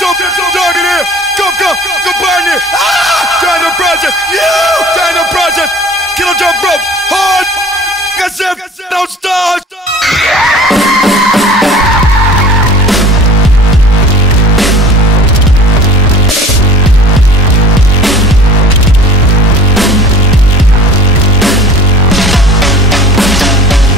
dog in here. Go, go, go, burn it. Ah! Trying to process. You trying to process. Kill jump rope. Hard. As if don't start.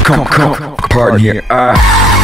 Come, come, pardon here. Ah.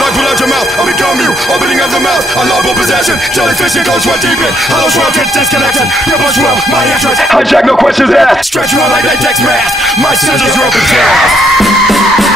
Like pull out your mouth. I become you, opening of the mouth. Unlawful possession, jellyfish and goes run deep in. Hollow shroud, disconnection. Ripples swell, my entrance. Hijack, no questions asked. Stretch you out like latex mask. My scissors are open tab.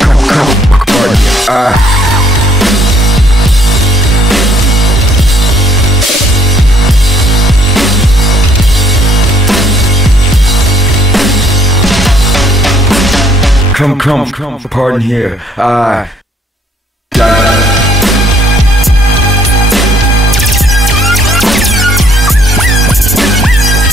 Come, come, uh. Come, come, come, pardon here. Ah. I'm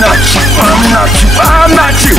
not you, I'm not you, I'm not you.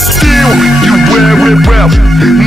Still, you wear it well.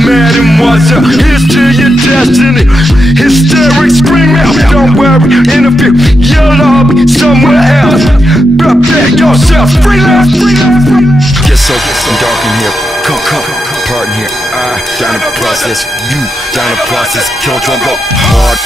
Mademoiselle, here's to your destiny. Hysteric, scream out, don't worry, interfere. You'll all be somewhere else. Prepare yourself, freelance, freelance. Get so dark in here. Come, come, come, pardon here. I down to process. You down to process. Kill drum go hard.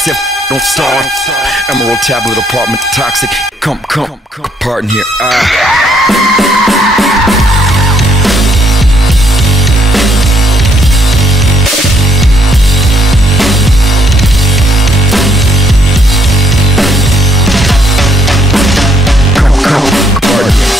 Sip, don't start. Emerald tablet apartment toxic. Come, come, come, pardon here. I.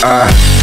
Come,